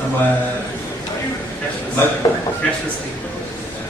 நம்ம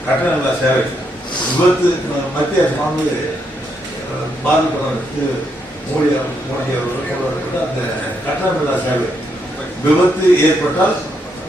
கட்டண சேவை. விபத்து மத்திய அரசு வந்து பாதிப்பதற்கு மோடி மோடி அவர்கள் அந்த கட்டணமில்லா சேவை. விபத்து ஏற்பட்டால்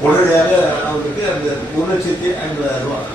உடனடியாக அவருக்கு அந்த ஒரு லட்சத்தி ஐம்பதாயிரம் ரூபாய்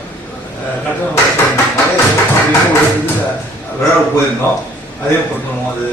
சேவை. விளையாட போயிருந்தோம். அதே பண்ணணும் அது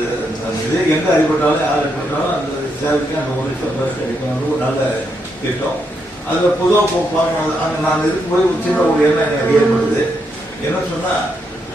இது எங்கே அடிபட்டாலும் யார் அடிபட்டாலும் அந்த சேவைக்கு அந்த ஒரு லட்சம் கிடைக்கணும் ஒரு நல்ல திட்டம் அதில் பொதுவாக போ பார்க்கணும். அங்கே நான் இருக்கும்போது ஒரு சின்ன ஒரு எண்ணம் எனக்கு ஏற்படுது. என்ன சொன்னால்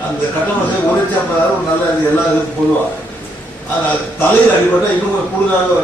அந்த கட்டணத்தை ஒரு லட்சம் ஒரு நல்ல இது எல்லா இதுக்கும் பொதுவாக ஆனால் தலையில் அடிபட்டால் இன்னும் கூடுதலாக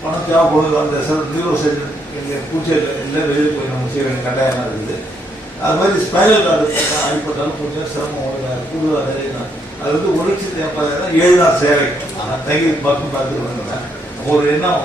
பணம் தேவைப்படுது அந்த சார் ஜீரோ செல் எங்கள் பூச்சியில் இல்லை வெளியில் போய் நம்ம செய்ய வேண்டிய கட்டாயமாக இருக்குது. அது மாதிரி ஸ்பைனல் கார்டு அடிப்பட்டாலும் கொஞ்சம் சிரமம் வரும். கூடுதலாக நிறைய அது வந்து ஒரு லட்சத்தி ஏழு நாள் சேவை. ஆனால் தங்கி பக்கம் பார்த்து வந்தேன் ஒரு எண்ணம்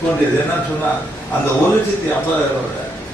தோன்றியது என்னன்னு சொன்னால் அந்த ஒரு லட்சத்தி ஐம்பதாயிரம்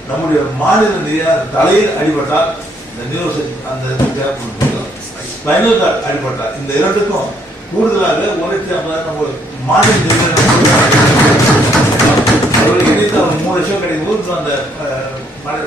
நம்முடைய மாநில நிதியாக தலையில் அடிபட்டால் இந்த நியூஸ் அந்த ஸ்பைனல் கார்டு அடிபட்டால் இந்த இரண்டுக்கும் கூடுதலாக ஒரு லட்சத்தி ஐம்பதாயிரம் நம்ம மாநில நிதியாக அவருக்கு இணைத்து அவர் மூணு லட்சம் கிடைக்கும் போது அந்த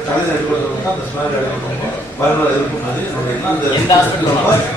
தலையில் அடிபட்டவங்க அந்த ஸ்பைனல் அடிபட்டவங்க பயனுள்ள இருக்கும் அது என்னுடைய. அந்த?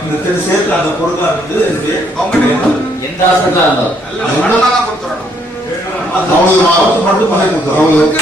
இந்த தெரு சேர்த்து அந்த பொருட்கள் வந்து என்னுடைய. எந்த இருந்தாலும் அந்த அவங்களுக்கு